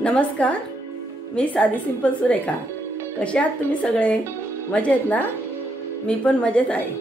नमस्कार मी साधी सिंपल सुरेखा. कसे आहात तुम्ही सगळे? मजेत ना? मी पण मजेत आहे.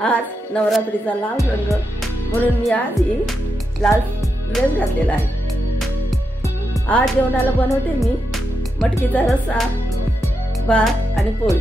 आज नवरात्रीचा लाल रंग म्हणून मी आज ही लाल ड्रेस घातलेला आहे. आज जेवणाला बनवते मी मटकीचा रस्सा भात आणि पोळी.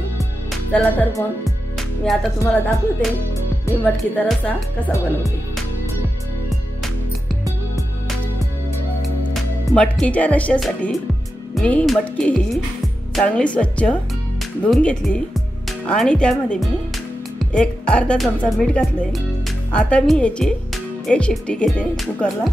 चला तर मग मी आता तुम्हाला दाखवते मी मटकीचा रस्सा कसा बनवते. मटकीच्या रश्श्यासाठी मी मटकी ही चांगली स्वच्छ धुवून घेतली आणि त्यामध्ये मी एक अर्धा चमचा मीठ घातले आता मी याची एक शिट्टी घेते कुकरला.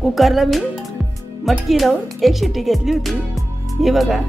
कुकरला मी मटकी लावून एक शिट्टी घेतली होती. ही बघा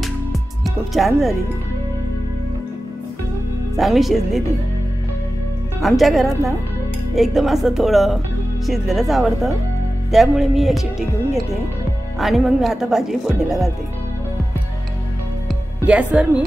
खूप छान झाली. चांगली शिजली ती. आमच्या घरात ना एकदम असं थोडं शिजलेलंच आवडतं. त्यामुळे मी एक शिट्टी घेऊन घेते आणि मग मी आता भाजी फोडणीला घालते. गॅसवर मी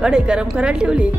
कढई गरम करायला ठेवली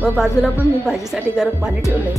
व बाजूला पण मी भाजीसाठी गरम पाणी ठेवलंय.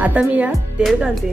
आता मी यात तेल घालते.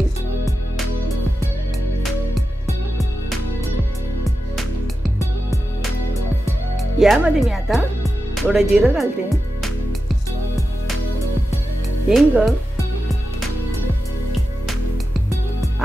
यामध्ये मी आता थोडं जिरं घालते. हिंग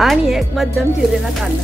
आणि एक मध्यम चिरलेला कांदा.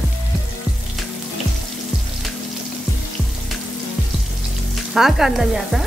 हा कांदा मी आता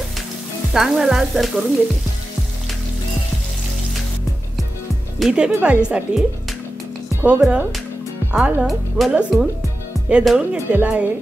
चांगला लालसर करून घेते. इथे मी भाजीसाठी खोबरं आलं व लसूण हे दळून घेतलेलं आहे.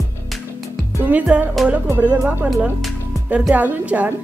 तुम्ही जर ओलं खोबरं जर वापरलं तर ते अजून छान.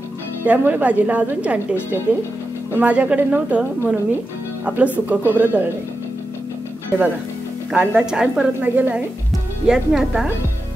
त्यामुळे भाजीला अजून छान टेस्ट येते. माझ्याकडे नव्हतं म्हणून मी आपलं सुकं खोबरं दळलं आहे हे बघा कांदा छान परतला गेला आहे. यात मी आता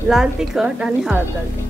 लाल तिखट आणि हळद घालते.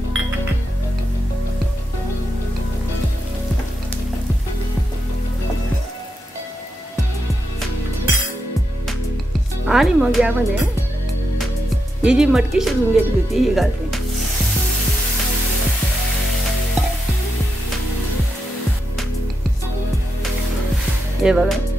आणि मग यामध्ये ही जी मटकी शिजून घेतली होती ही घालते. हे बघा.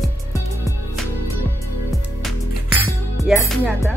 यात मी आता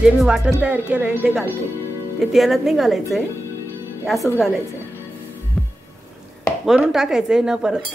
जे मी वाटण तयार केलं आहे ते घालते. ते तेलात नाही घालायचं आहे ते असंच घालायचं आहे वरून टाकायचं आहे न परत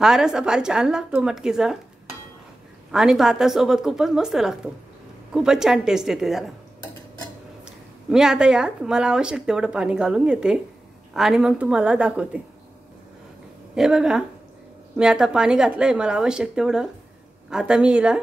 हा रसा फार छान लागतो मटकीचा. आणि भातासोबत खूपच मस्त लागतो. खूपच छान टेस्ट येते त्याला. मी आता यात मला आवश्यक तेवढं पाणी घालून घेते आणि मग तुम्हाला दाखवते. हे बघा. मी आता पाणी घातलं आहे मला आवश्यक तेवढं. आता मी हिला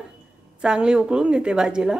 चांगली उकळून घेते भाजीला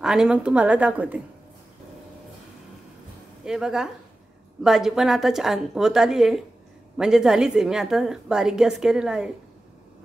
आणि मग तुम्हाला दाखवते. हे बघा भाजी पण आता छान होत आली आहे म्हणजे झालीच आहे मी आता बारीक गॅस केलेला आहे.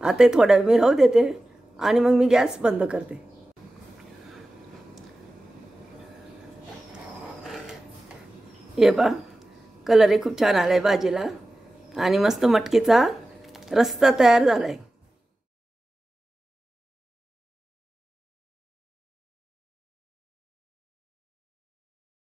आता थोडा वेळ मी राहू देते आणि मग मी गॅस बंद करते. हे पा कलरही खूप छान आला आहे भाजीला आणि मस्त मटकीचा रस्ता तयार झाला आहे